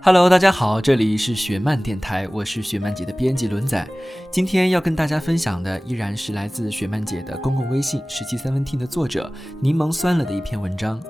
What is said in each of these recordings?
Hello，大家好，这里是雪漫电台，我是雪漫姐的编辑轮仔。今天要跟大家分享的依然是来自雪漫姐的公共微信十七三分 T 的作者柠檬酸了的一篇文章。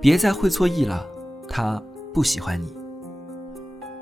别再会错意了，他不喜欢你。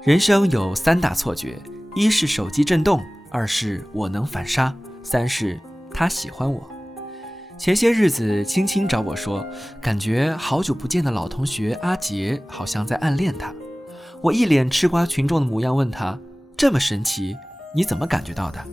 人生有三大错觉：一是手机震动，二是我能反杀，三是他喜欢我。前些日子，青青找我说，感觉好久不见的老同学阿杰好像在暗恋他。我一脸吃瓜群众的模样，问他：“这么神奇，你怎么感觉到的？”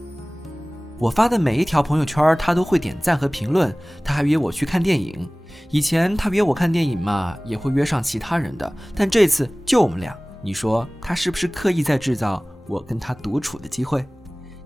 我发的每一条朋友圈，他都会点赞和评论。他还约我去看电影。以前他约我看电影嘛，也会约上其他人的，但这次就我们俩。你说他是不是刻意在制造我跟他独处的机会？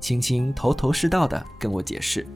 青青头头是道的跟我解释。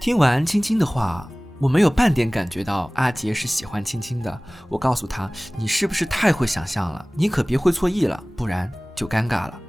听完青青的话。我没有半点感觉到阿杰是喜欢青青的。我告诉他：“你是不是太会想象了？你可别会错意了，不然就尴尬了。”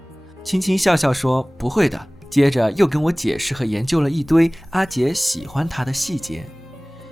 青青笑笑说：“不会的。”接着又跟我解释和研究了一堆阿杰喜欢他的细节。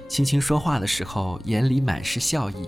青青说话的时候眼里满是笑意。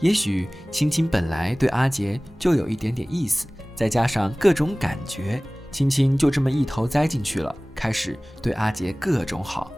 也许青青本来对阿杰就有一点点意思，再加上各种感觉，青青就这么一头栽进去了，开始对阿杰各种好。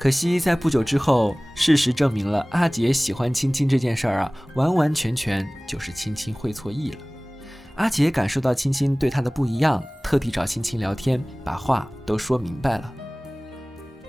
可惜，在不久之后，事实证明了阿杰喜欢青青这件事儿啊，完完全全就是青青会错意了。阿杰感受到青青对他的不一样，特地找青青聊天，把话都说明白了。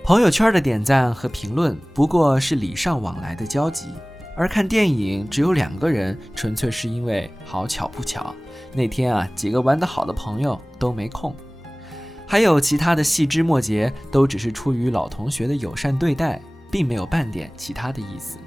朋友圈的点赞和评论不过是礼尚往来的交集，而看电影只有两个人，纯粹是因为好巧不巧，那天啊，几个玩得好的朋友都没空。还有其他的细枝末节，都只是出于老同学的友善对待，并没有半点其他的意思。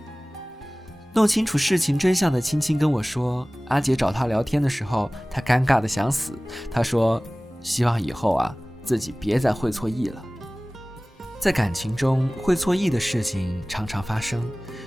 弄清楚事情真相的青青跟我说，阿杰找他聊天的时候，他尴尬的想死。他说：“希望以后啊，自己别再会错意了。”在感情中，会错意的事情常常发生，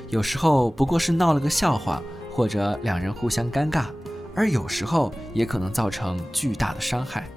有时候不过是闹了个笑话，或者两人互相尴尬，而有时候也可能造成巨大的伤害。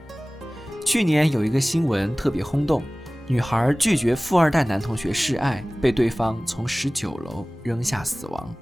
去年有一个新闻特别轰动，女孩拒绝富二代男同学示爱，被对方从十九楼扔下死亡。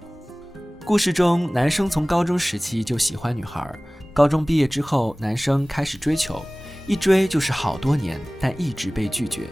故事中，男生从高中时期就喜欢女孩，高中毕业之后，男生开始追求，一追就是好多年，但一直被拒绝。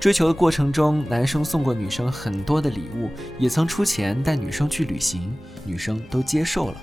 追求的过程中，男生送过女生很多的礼物，也曾出钱带女生去旅行，女生都接受了。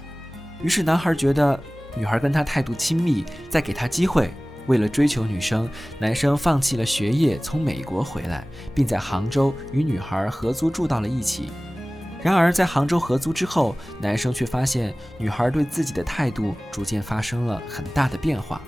于是男孩觉得女孩跟他态度亲密，再给他机会。为了追求女生，男生放弃了学业，从美国回来，并在杭州与女孩合租住到了一起。然而，在杭州合租之后，男生却发现女孩对自己的态度逐渐发生了很大的变化。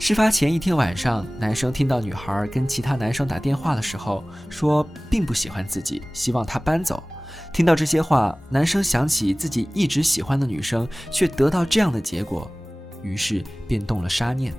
事发前一天晚上，男生听到女孩跟其他男生打电话的时候，说并不喜欢自己，希望她搬走。听到这些话，男生想起自己一直喜欢的女生，却得到这样的结果，于是便动了杀念。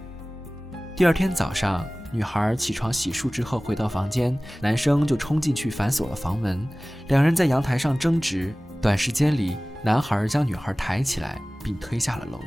第二天早上，女孩起床洗漱之后回到房间，男生就冲进去反锁了房门。两人在阳台上争执，短时间里，男孩将女孩抬起来并推下了楼。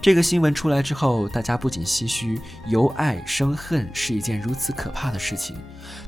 这个新闻出来之后，大家不仅唏嘘由爱生恨是一件如此可怕的事情，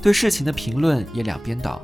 对事情的评论也两边倒。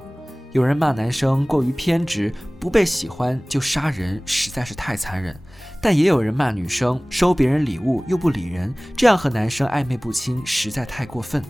有人骂男生过于偏执，不被喜欢就杀人，实在是太残忍。但也有人骂女生收别人礼物又不理人，这样和男生暧昧不清，实在太过分。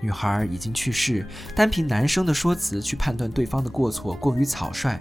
女孩已经去世，单凭男生的说辞去判断对方的过错过于草率。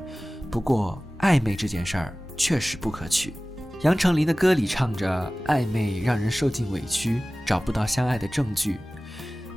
不过暧昧这件事儿确实不可取。杨丞琳的歌里唱着：“暧昧让人受尽委屈，找不到相爱的证据。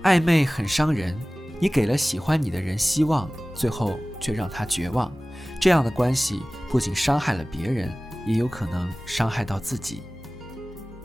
暧昧很伤人，你给了喜欢你的人希望，最后却让他绝望。这样的关系不仅伤害了别人，也有可能伤害到自己。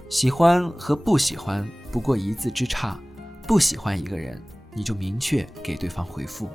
喜欢和不喜欢不过一字之差，不喜欢一个人，你就明确给对方回复。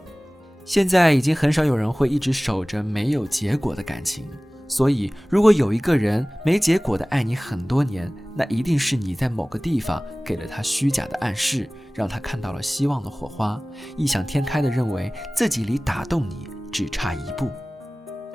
现在已经很少有人会一直守着没有结果的感情。”所以，如果有一个人没结果的爱你很多年，那一定是你在某个地方给了他虚假的暗示，让他看到了希望的火花，异想天开的认为自己离打动你只差一步。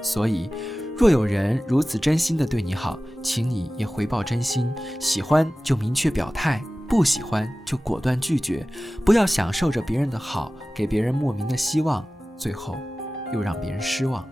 所以，若有人如此真心的对你好，请你也回报真心，喜欢就明确表态，不喜欢就果断拒绝，不要享受着别人的好，给别人莫名的希望，最后又让别人失望。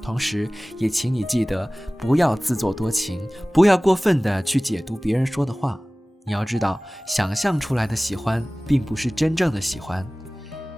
同时，也请你记得不要自作多情，不要过分的去解读别人说的话。你要知道，想象出来的喜欢并不是真正的喜欢。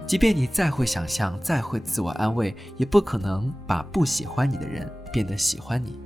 即便你再会想象，再会自我安慰，也不可能把不喜欢你的人变得喜欢你。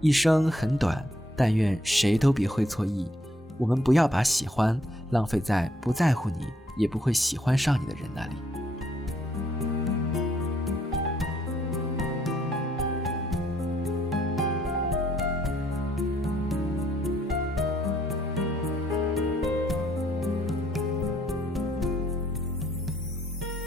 一生很短，但愿谁都别会错意。我们不要把喜欢浪费在不在乎你，也不会喜欢上你的人那里。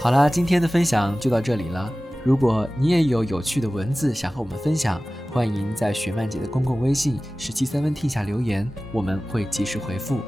好啦，今天的分享就到这里了。如果你也有有趣的文字想和我们分享，欢迎在雪漫姐的公共微信十七三分 T 下留言，我们会及时回复。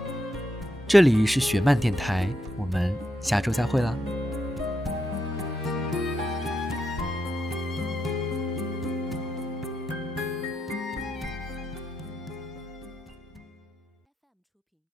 这里是雪漫电台，我们下周再会了。